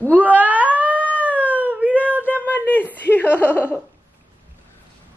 ¡Wow! Mira dónde amaneció.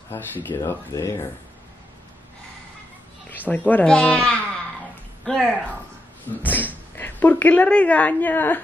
How'd she get up there? She's like, whatever. Bad girl. ¿Por qué la regaña?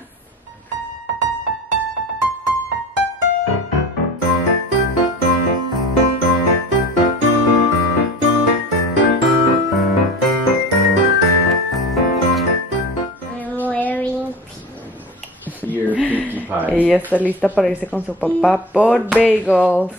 Ella está lista para irse con su papá por bagels.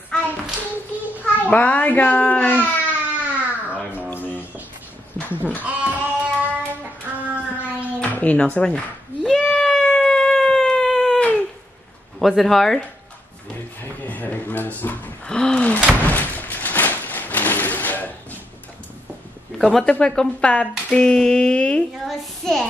Bye, guys. Bye, mommy. Y no se bañó. ¡Yay! Was it hard? I get headache medicine? I needed that. ¿Cómo te fue con papi? no sé.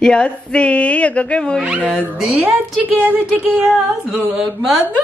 Yo sí, yo creo que muy Buenos días, chiquillas y chiquillos. Vlogmas 9.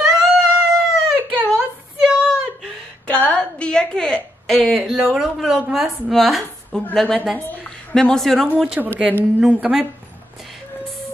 ¡Qué emoción! Cada día que eh, logro un vlog más, más, un vlog más, más, me emociono mucho porque nunca me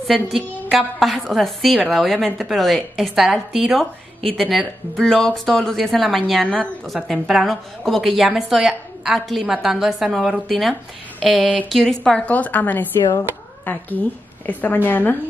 sentí capaz, o sea, sí, ¿verdad? Obviamente, pero de estar al tiro y tener vlogs todos los días en la mañana, o sea, temprano, como que ya me estoy aclimatando a esta nueva rutina. Eh, Cutie Sparkles amaneció aquí esta mañana,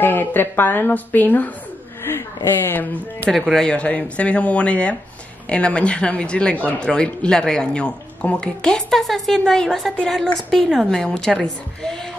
eh, trepada en los pinos. Eh, se le ocurrió a mí se me hizo muy buena idea. En la mañana Michi la encontró y la regañó. Como que, ¿qué estás haciendo ahí? ¿Vas a tirar los pinos? Me dio mucha risa.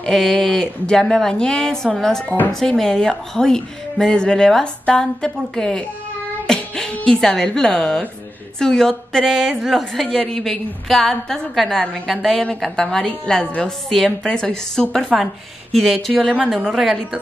Eh, ya me bañé, son las once y media. Ay, me desvelé bastante porque Isabel Vlogs subió tres vlogs ayer y me encanta su canal. Me encanta ella, me encanta Mari. Las veo siempre, soy súper fan. Y de hecho yo le mandé unos regalitos.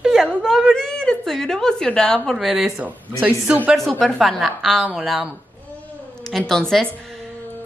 Y ya los va a abrir. Estoy bien emocionada por ver eso. Soy súper, súper fan. La amo, la amo. Entonces,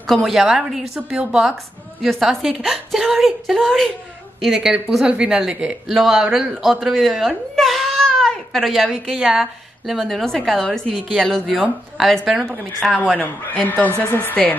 como ya va a abrir su Peel Box, yo estaba así de que, ¡Ah! ya lo va a abrir, ya lo va a abrir. Y de que puso al final de que lo abro el otro video y digo, ¡no! Pero ya vi que ya le mandé unos secadores y vi que ya los vio. A ver, espérame porque me... Ah, bueno, entonces este...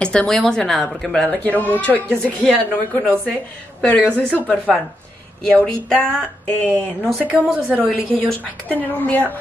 Estoy muy emocionada porque en verdad la quiero mucho. Yo sé que ella no me conoce, pero yo soy súper fan. Y ahorita eh, no sé qué vamos a hacer hoy. Le dije a Josh, hay que tener un día...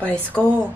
Parezco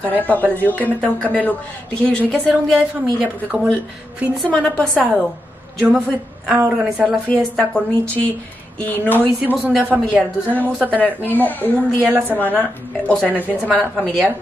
cara de papa. Les digo que me tengo que cambiar look. Le dije Josh, hay que hacer un día de familia porque como el fin de semana pasado yo me fui a organizar la fiesta con Michi y no hicimos un día familiar. Entonces me gusta tener mínimo un día a la semana, eh, o sea, en el fin de semana familiar.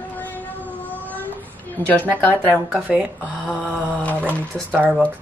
Josh me acaba de traer un café. Ah, bendito Starbucks.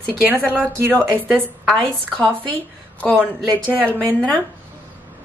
Si quieren hacerlo de Kiro, este es Ice Coffee con leche de almendra,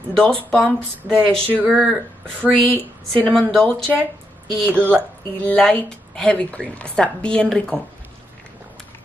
dos pumps de sugar free cinnamon dolce y, li- y light heavy cream. Está bien rico.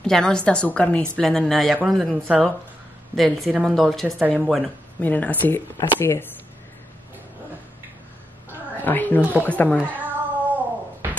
Ya no necesita azúcar ni Splenda ni nada. Ya con el endulzado del cinnamon dolce está bien bueno. Miren, así, así es. Ay, no es poca esta madre.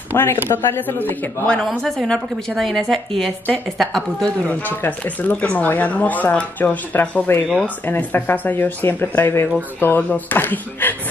Bueno, en total ya se los dije. Bueno, vamos a desayunar porque mi chata viene ese y este está a punto de durar. chicas, esto es lo que me voy a almorzar. Josh trajo bagels. En esta casa Josh siempre trae bagels todos los... Ay,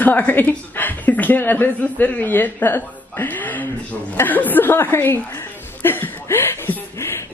sorry. Es que agarré sus servilletas. I'm sorry.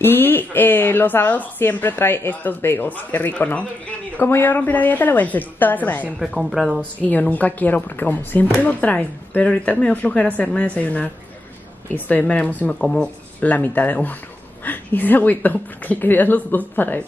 Y eh, los sábados siempre trae estos bagels. Qué rico, ¿no? Como yo rompí la dieta, le voy a decir toda Siempre compra dos y yo nunca quiero porque como siempre lo traen. Pero ahorita me dio flojera hacerme desayunar. Y estoy, veremos si me como la mitad de uno. Y se agüitó porque quería los dos para él.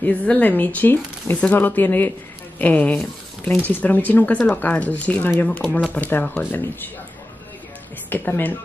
Y ese es el de Michi. Este solo tiene eh, plain cheese, pero Michi nunca se lo acaba. Entonces, sí, no, yo me como la parte de abajo del de Michi. Es que también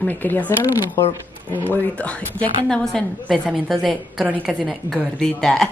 me quería hacer a lo mejor un huevito. Ya que andamos en pensamientos de crónicas de una gordita,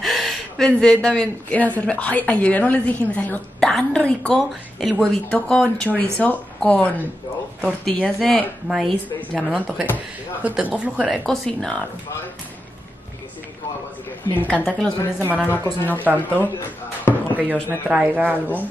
pensé también en hacerme. Ay, ayer ya no les dije, me salió tan rico el huevito con chorizo con tortillas de maíz. Ya me lo antojé. Pero tengo flojera de cocinar. Me encanta que los fines de semana no cocino tanto. Porque Josh me traiga algo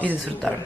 y disfrutar.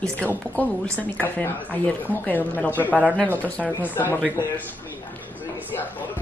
Les quedó un poco dulce mi café. Ayer como que me lo prepararon el otro Starbucks fue muy rico.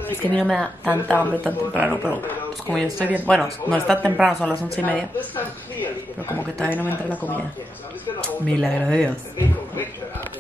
Es que a mí no me da tanta hambre tan temprano, pero pues como yo estoy bien. Bueno, no está temprano, son las once y media. Pero como que todavía no me entra la comida. Milagro de Dios.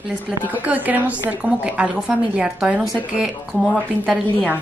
Les platico que hoy queremos hacer como que algo familiar. Todavía no sé qué, cómo va a pintar el día.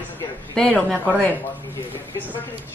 Pero me acordé.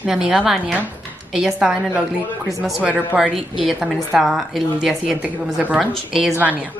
Mi amiga Vania ella estaba en el Ugly Christmas Sweater Party y ella también estaba el día siguiente que fuimos de brunch. Ella es Vania.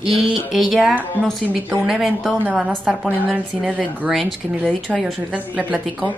Y ella nos invitó a un evento donde van a estar poniendo en el cine The Grinch, que ni le he dicho a Josh, ahorita le platico.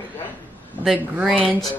The Grinch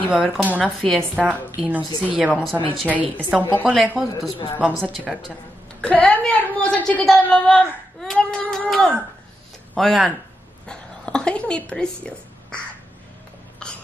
y va a haber como una fiesta y no sé si llevamos a Michi ahí. Está un poco lejos, entonces pues vamos a checar. chat. ¿Qué, mi hermosa chiquita de mamá? Oigan. Ay, mi precioso. Puedes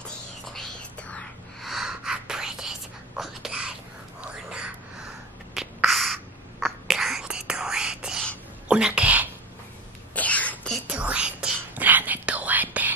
comprar una grande juguete. ¿Una qué? Grande juguete. Grande juguete.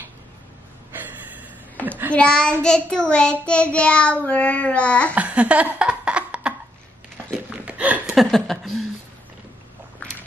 Grande juguete de Aurora.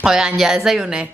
Oigan, ya desayuné.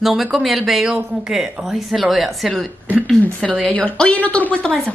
No me comí el bagel, como que, ay, se lo di a, se lo, di- se lo di a Josh. Oye, no, tú no puedes tomar eso.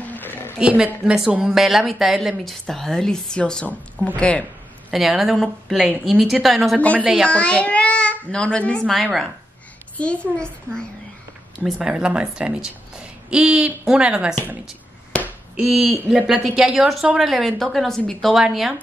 Y me, me zumbé la mitad del de Michi, estaba delicioso. Como que tenía ganas de uno plain. Y Michi todavía no se come el de ella porque... No, no es Miss Myra. Sí, es Miss Myra. Miss Myra es la maestra de Michi. Y una de las maestras de Michi. Y le platiqué a George sobre el evento que nos invitó Vania.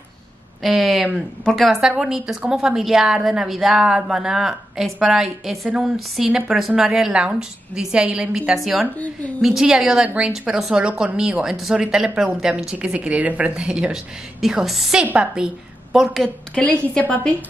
eh, porque va a estar bonito, es como familiar de Navidad, van a, es para, es en un cine, pero es un área de lounge, dice ahí la invitación. Michi ya vio The Grinch, pero solo conmigo. Entonces ahorita le pregunté a Michi que si quería ir enfrente de George. Dijo, sí, papi. Porque, ¿qué le dijiste a papi?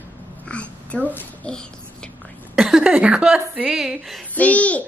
Tú es. Le dijo así. Le Sí.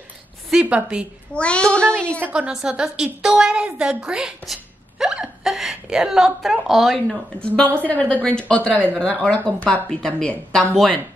Sí, papi. Bueno. Tú no viniste con nosotros y tú eres The Grinch. y el otro, ay no. Entonces vamos a ir a ver The Grinch otra vez, ¿verdad? Ahora con papi también. Tan buen.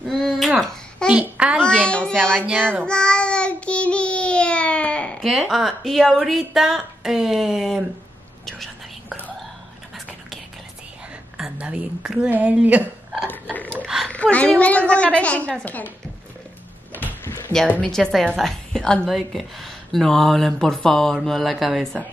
¡Mua! Y alguien no se ha bañado. ¿Qué? Ah, y ahorita, eh, Josh anda bien crudo. Nomás que no quiere que le siga. Anda bien crudelio. Por si gonna go sacar el chingazo. Ya ves, mi chesta ya sabe. Anda de que no hablen, por favor, me da la cabeza.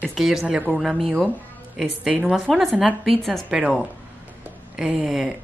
Es que ayer salió con un amigo, este, y nomás fueron a cenar pizzas, pero eh,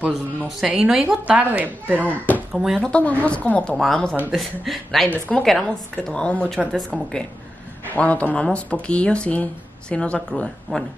pues no sé, y no llegó tarde, pero como ya no tomamos como tomábamos antes. Ay, no es como que éramos que tomábamos mucho antes, como que cuando tomamos poquillo sí, sí nos da cruda. Bueno,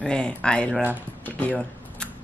eh, a él, ¿verdad? Porque yo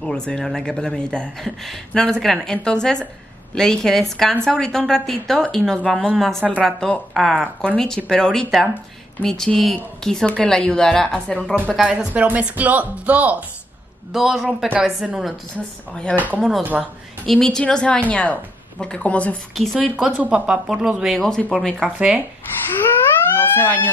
uh, soy una blanca palomita. no, no se crean. Entonces le dije, descansa ahorita un ratito y nos vamos más al rato a, con Michi. Pero ahorita Michi quiso que le ayudara a hacer un rompecabezas, pero mezcló dos. Dos rompecabezas en uno. Entonces, ay, a ver cómo nos va. Y Michi no se ha bañado. Porque como se quiso ir con su papá por los vegos y por mi café, no se bañó.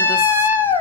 Entonces,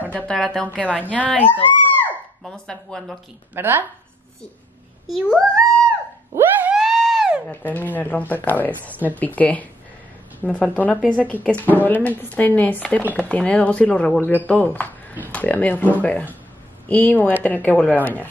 ahorita todavía la tengo que bañar y todo. Pero vamos a estar jugando aquí, ¿verdad? Y woohoo! ya terminé el rompecabezas, me piqué. Me faltó una pieza aquí que es- probablemente está en este porque tiene dos y lo revolvió todos. Estoy a medio flojera. Y me voy a tener que volver a bañar.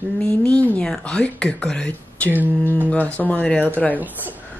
Mi niña. Ay, qué cara de chingazo madreado traigo.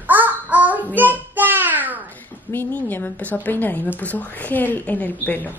Oh, sit down. Mi niña me empezó a peinar y me puso gel en el pelo.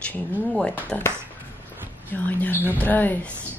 Chingüetas. Voy a bañarme otra vez.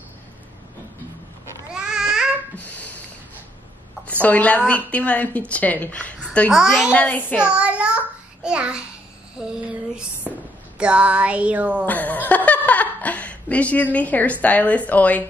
Soy la víctima de Michelle. Estoy llena de Ay, gel. Solo la hairstyle. Michi es mi hairstylist hoy.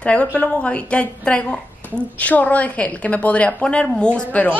Traigo el pelo mojado y ya traigo un chorro de gel que me podría poner mousse, pero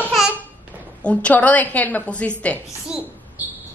un chorro de gel me pusiste. Sí.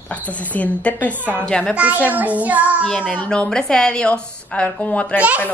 Hasta se siente pesado. Ya me puse mousse y en el nombre sea de Dios. A ver cómo va a traer el pelo.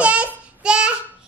This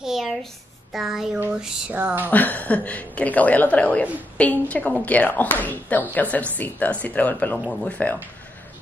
is the hairstyle show. que el cabo ya lo traigo bien pinche como quiera. Ay, tengo que hacer citas. Sí traigo el pelo muy, muy feo.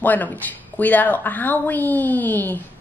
Bueno, Michi, cuidado. ¡Aui!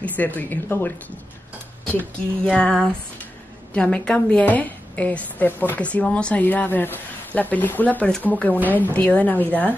Y se ríe la huerquilla. Chiquillas, ya me cambié. Este, porque sí vamos a ir a ver la película, pero es como que un eventillo de Navidad.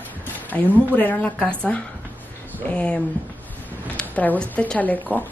Hay un mugrero en la casa. Em, traigo este chaleco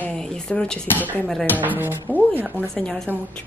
eh, y este brochecito que me regaló uy, una señora hace mucho.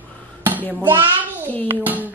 Bien bonito. Y un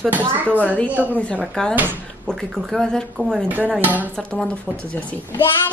suétercito doradito con mis arracadas. Porque creo que va a ser como evento de Navidad. Van a estar tomando fotos y así.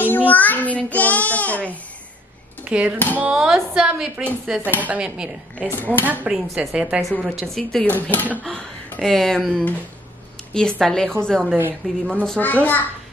Y Michi, miren qué bonita se ve. Qué hermosa mi princesa. Ella también, miren, es una princesa. Ella trae su brochecito y un mío. Em, y está lejos de donde vivimos nosotros.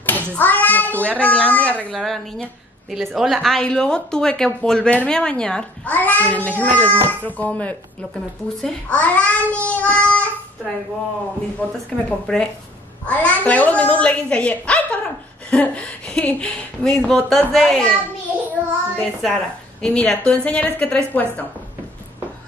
Entonces me estuve arreglando y arreglar a la niña. Diles hola. Ah, y luego tuve que volverme a bañar. Hola, Miren, déjenme les muestro cómo me, lo que me puse. Hola amigos. Traigo mis botas que me compré. Hola Traigo los mismos leggings de ayer. ¡Ay, cabrón! y mis botas de, Hola amigos. de Sara. Y mira, tú enseñales qué traes puesto.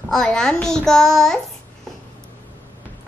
Hola amigos.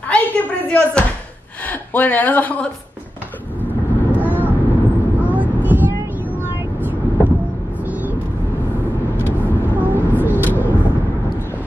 ¡Ay, qué preciosa! Bueno, ya nos vamos.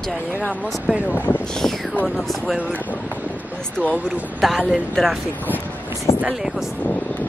Ya llegamos, pero hijo, nos fue bru- estuvo brutal el tráfico. Sí está lejos,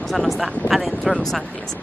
o sea, no está adentro de Los Ángeles,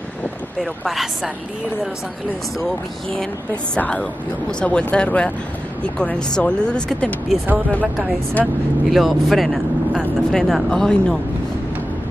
pero para salir de Los Ángeles estuvo bien pesado. Íbamos a vuelta de rueda y con el sol es vez que te empieza a doler la cabeza y luego frena, anda, frena. Ay, no.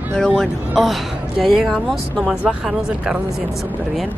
Pero bueno, oh, ya llegamos, nomás bajarnos del carro se siente súper bien.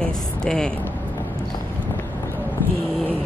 Este, y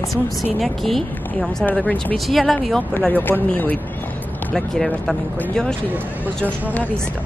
es un cine aquí y vamos a ver The Grinch. Michi ya la vio, pero la vio conmigo y la quiere ver también con Josh y yo, pues Josh no la ha visto.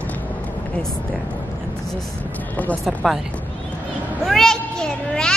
Este, entonces, pues va a estar padre. Break it round.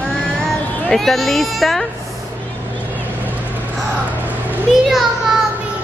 Ah, ¿Estás lista? Mira, mami.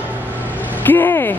¿Qué?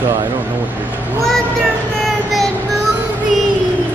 So I don't know what you're Wonder Woman movie.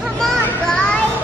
Come on, guys.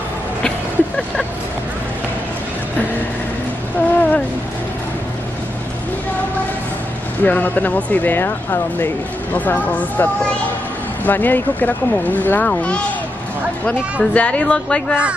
Y ahora no tenemos idea a dónde ir. No sabemos dónde está todo. Vania dijo que era como un lounge. Does daddy look like that?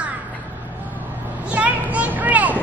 You're secret.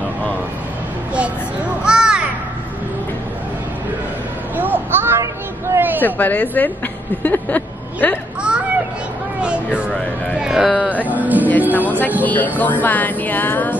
Uh-uh. Yes, you are. You are secret. ¿Se parecen? You are secret. You're right. I Ah, ya estamos aquí con Vania.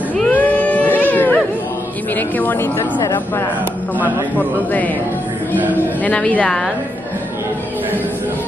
Y miren qué bonito el setup para tomarnos fotos de, de Navidad.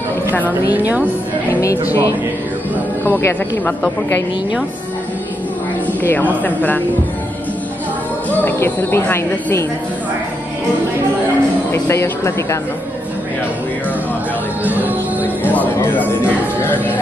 Ahí están los niños y Michi. Como que ya se aclimató porque hay niños. Que llegamos temprano. Aquí es el behind the scenes. Ahí está Josh platicando.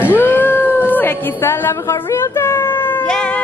¡Woo! Y aquí está la mejor realtor. ¡Yeah!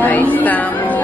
Ahí estamos.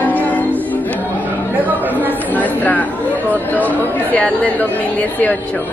Nuestra foto oficial del 2018.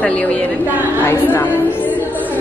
Salió bien. Ahí estamos.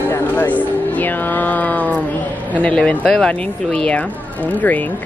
Ya no la dieron. Yum. En el evento de Vania incluía un drink,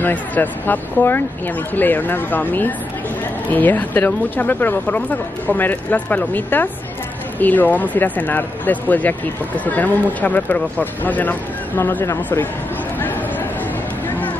nuestras popcorn y a Michi le dieron unas gummies. Y ya tenemos mucha hambre, pero mejor vamos a co- comer las palomitas y luego vamos a ir a cenar después de aquí, porque si tenemos mucha hambre, pero mejor nos llenamos, no nos llenamos ahorita.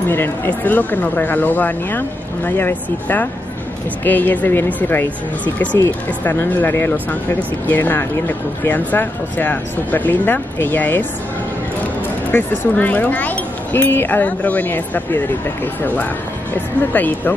Miren, esto es lo que nos regaló Vania, una llavecita. Es que ella es de bienes y raíces, así que si están en el área de Los Ángeles y quieren a alguien de confianza, o sea, súper linda, ella es. Este es su número. Y adentro venía esta piedrita que dice wow. Es un detallito.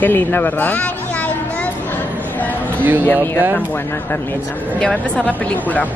Qué linda, ¿verdad? Daddy, I love you. You Y amiga tan buena, tan linda. Ya va a empezar la película.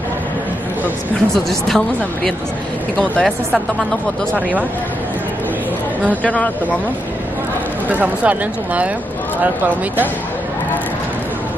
Entonces, pero nosotros estábamos hambrientos. Y como todavía se están tomando fotos arriba, nosotros no las tomamos. Empezamos a darle en su madre a las palomitas.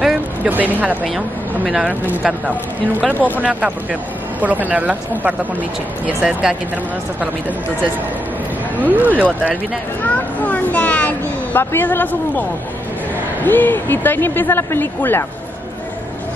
Eh, yo pedí mi jalapeño. A nave me encanta. Y nunca le puedo poner acá porque por lo general las comparto con Michi. Y esta vez cada quien tenemos nuestras palomitas. Entonces, uh, le voy a traer el vinagre. Papi ya se la zumbó. Y todavía ni empieza la película.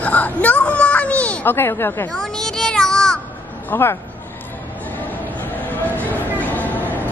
No, mommy. Ok, ok, ok. Don't eat it all. Okay.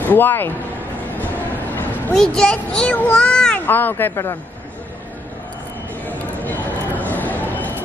Why? We just eat one. Ah, ok, perdón.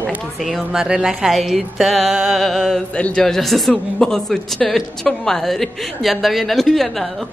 Aquí seguimos más relajaditas. El ya se zumbó su checho madre. Ya anda bien alivianado.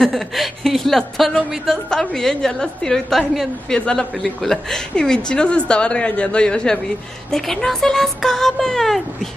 y las palomitas también, ya las tiró y todavía ni empieza la película. Y mi chino se estaba regañando a Josh y a mí de que no se las comen.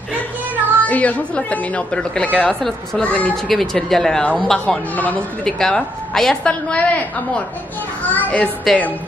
Y Josh no se las terminó, pero lo que le quedaba se las puso las de Michi, que Michelle ya le dado un bajón. Nomás nos criticaba. Allá está el 9, amor. Este.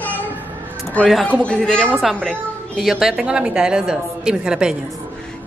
Pero ya como que sí teníamos hambre. Y yo todavía tengo la mitad de las dos. Y mis jalapeños.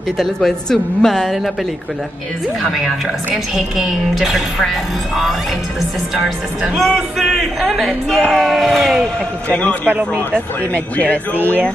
Y tal les voy a sumar en la película. is coming after us and taking different friends off into the Sistar system. Emmett! ¡Yay! Aquí están mis palomitas y me chevecía.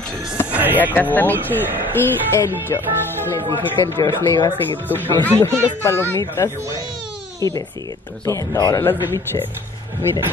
Y acá está Michi y el Josh. Les dije que el Josh le iba a seguir tupiendo las palomitas y le sigue tupiendo ahora las de Michelle. Miren,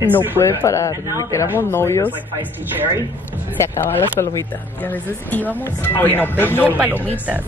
no puede parar. Desde que éramos novios, se acaban las palomitas. Y a veces íbamos y no pedía palomitas.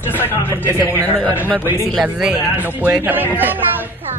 Porque según él no iba a comer, porque si las de, no puede dejar de comer.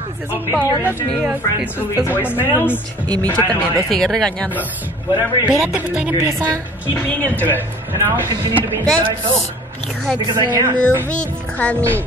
Y se zumpaban las mías. Y tú estás zumbando a Michi. Y Michi también lo sigue regañando. Espérate, que todavía empieza. Keep being into it, and I'll continue to be into Diet That's because the movie's coming.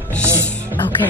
Ok.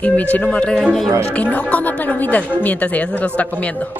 Y Michi nomás regaña a Josh que no coma palomitas mientras ella se lo está comiendo.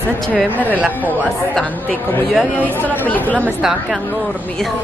Esa cheve me relajó bastante. Como yo había visto la película, me estaba quedando dormida.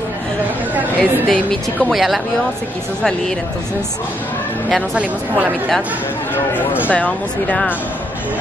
Este, Michi, como ya la vio, se quiso salir. Entonces, ya nos salimos como la mitad. Todavía vamos a ir a,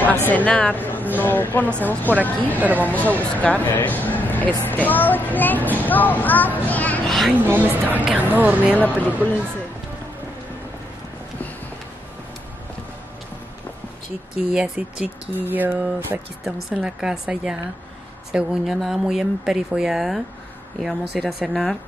a cenar. No conocemos por aquí, pero vamos a buscar. Este. Ay, no, me estaba quedando dormida en la película, en serio. Chiquillas y chiquillos, aquí estamos en la casa ya. Según yo andaba muy emperifollada. Íbamos a ir a cenar.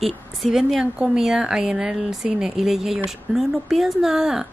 Y si vendían comida ahí en el cine. Y le dije a no, no pidas nada.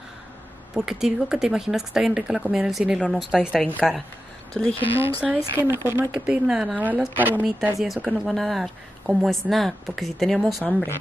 Porque te digo que te imaginas que está bien rica la comida en el cine y lo no está y está bien cara. Entonces le dije, no, ¿sabes qué? Mejor no hay que pedir nada, nada más las palomitas y eso que nos van a dar como snack, porque si teníamos hambre.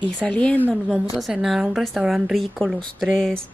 Y saliendo, nos vamos a cenar a un restaurante rico los tres.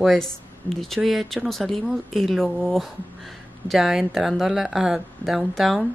Pues, dicho y hecho, nos salimos y luego ya entrando a, la, a downtown,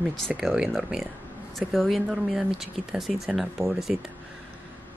Michi se quedó bien dormida. Se quedó bien dormida mi chiquita sin cenar, pobrecita.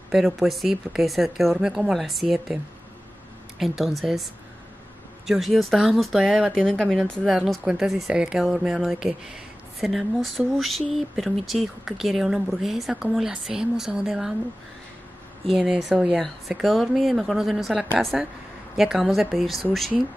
Pero pues sí, porque se quedó dormida como a las 7. Entonces, Josh y yo estábamos todavía debatiendo en camino antes de darnos cuenta si se había quedado dormida o no, de que cenamos sushi, pero Michi dijo que quiere una hamburguesa, ¿cómo le hacemos? ¿A dónde vamos? Y en eso ya se quedó dormida y mejor nos venimos a la casa y acabamos de pedir sushi.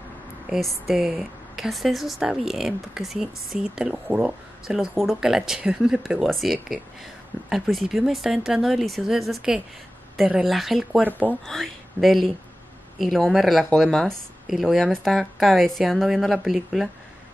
Este, que hace eso está bien, porque sí, sí, te lo juro, se los juro que la cheve me pegó así de que al principio me estaba entrando delicioso, de esas que te relaja el cuerpo, ¡ay! deli, y luego me relajó de más, y luego ya me estaba cabeceando viendo la película.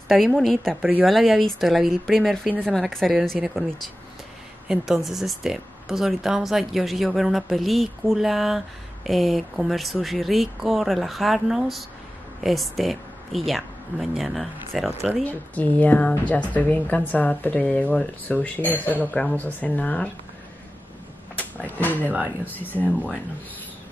Está bien bonita, pero yo ya la había visto, la vi el primer fin de semana que salió en el cine con Michi. Entonces, este, pues ahorita vamos a Josh y yo ver una película, eh, comer sushi rico, relajarnos, este, y ya, mañana será otro día. Chiquilla, ya estoy bien cansada, pero ya llegó el sushi, eso es lo que vamos a cenar. Hay pedí de varios, sí se ven buenos.